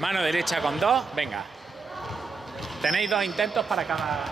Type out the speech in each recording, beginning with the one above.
Mano derecha con dos, venga. Tenéis dos intentos para cada...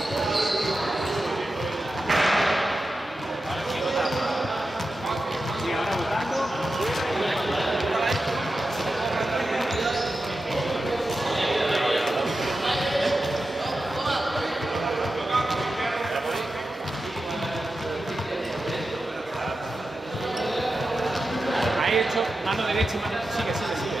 mano derecha y mano sigue, sigue, sigue.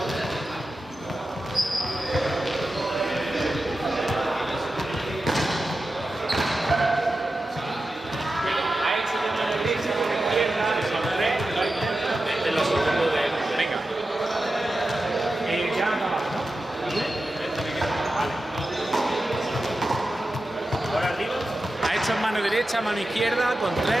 Mano derecha, mano izquierda, con tres.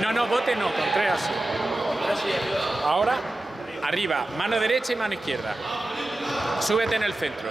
No, no, bote no, con tres así. Ahora, arriba, mano derecha y mano izquierda. Súbete en el centro.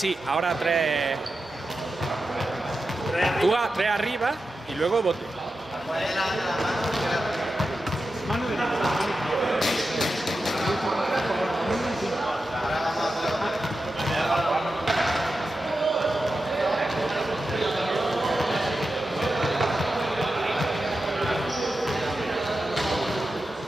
Sí, ahora tres. Tú a tres arriba y luego bote.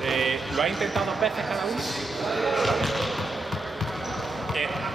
Eh, ¿Lo ha intentado dos veces cada uno?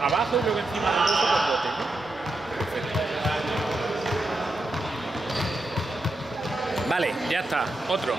Abajo y luego encima del bolso con bote, ¿no? Vale, ya está. Otro.